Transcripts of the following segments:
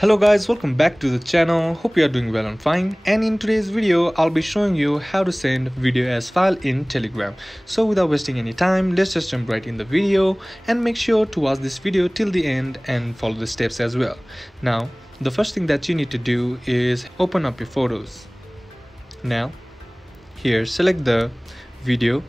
Hello guys, welcome back to the channel. Hope you are doing well and fine. And in today's video, I'll be showing you how to send video as file in Telegram. So without wasting any time, let's just jump right in the video and make sure to watch this video till the end and follow the steps as well. Now, the first thing that you need to do is open up your photos. Now, here select the video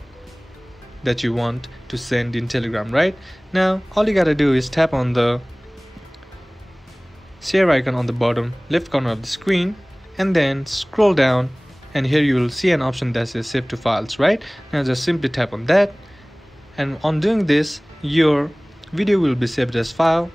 that you want to send in Telegram, right? Now, all you gotta do is tap on the share icon on the bottom left corner of the screen and then scroll down and here you will see an option that says save to files right? Now just simply tap on that and on doing this your video will be saved as file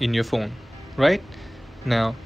in your phone right? Now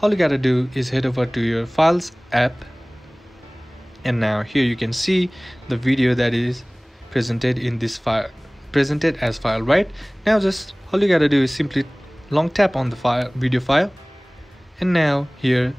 all you gotta do is head over to your files app and now here you can see the video that is presented in this file presented as file right? Now just all you gotta do is simply long tap on the file video file. And now here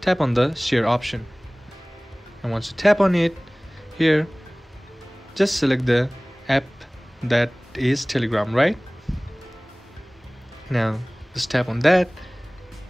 tap on the share option. And once you tap on it here just select the app that is telegram right? Now just tap on that.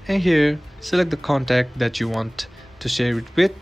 And here select the contact that you want to share it with.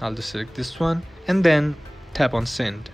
I'll just select this one. And then tap on send.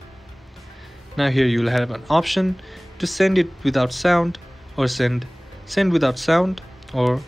Now here you'll have an option to send it without sound or send send without sound or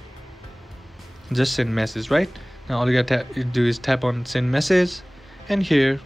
just send message right? Now all you gotta do is tap on send message and here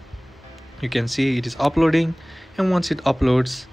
you can see it is uploading and once it uploads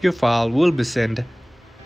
your file will be sent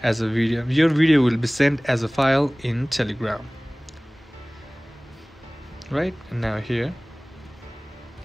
as a video your video will be sent as a file in telegram. Right? And now here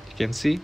you can see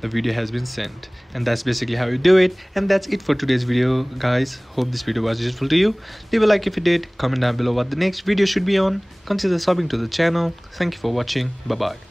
the video has been sent. And that's basically how you do it. And that's it for today's video guys. Hope this video was useful to you. Leave a like if you did. Comment down below what the next video should be on. Consider subbing to the channel. Thank you for watching. Bye bye